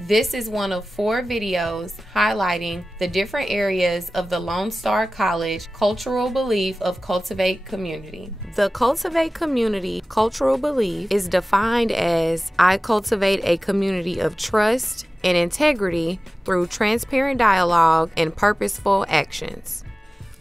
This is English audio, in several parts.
This is one of four videos highlighting the different areas of the Lone Star College cultural belief of cultivate community. The cultivate community cultural belief is defined as I cultivate a community of trust and integrity through transparent dialogue and purposeful actions.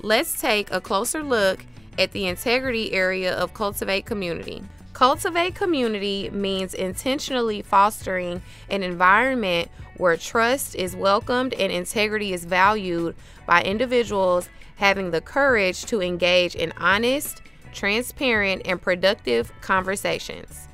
Let's take a closer look at the integrity area of cultivate community. Cultivate community means intentionally fostering an environment where trust is welcomed and integrity is valued by individuals having the courage to engage in honest, transparent, and productive conversations.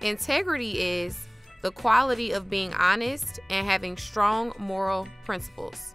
Integrity is the quality of being honest and having strong moral principles.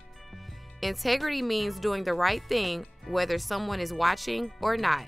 Integrity means doing the right thing whether someone is watching or not.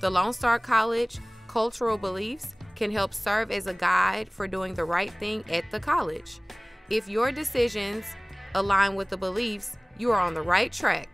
The Lone Star College cultural beliefs can help serve as a guide for doing the right thing at the college. If your decisions align with the beliefs, you are on the right track.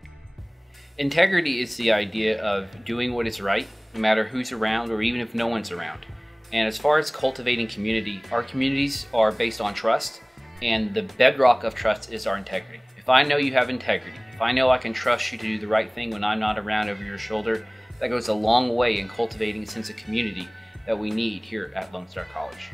Integrity is the idea of doing what is right, no matter who's around or even if no one's around. And as far as cultivating community, our communities are based on trust, and the bedrock of trust is our integrity. If I know you have integrity, if I know I can trust you to do the right thing when I'm not around over your shoulder, that goes a long way in cultivating a sense of community that we need here at Lone Star College.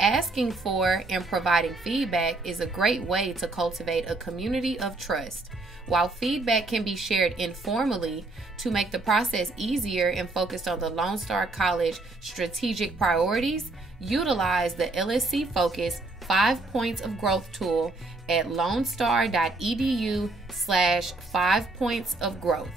Asking for and providing feedback is a great way to cultivate a community of trust. While feedback can be shared informally to make the process easier and focused on the Lone Star College strategic priorities, utilize the LSC Focus 5 Points of Growth tool at lonestar.edu slash 5 points of growth.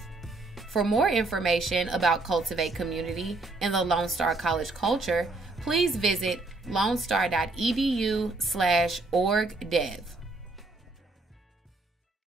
For more information about Cultivate Community and the Lone Star College culture, please visit lonestar.edu slash orgdev.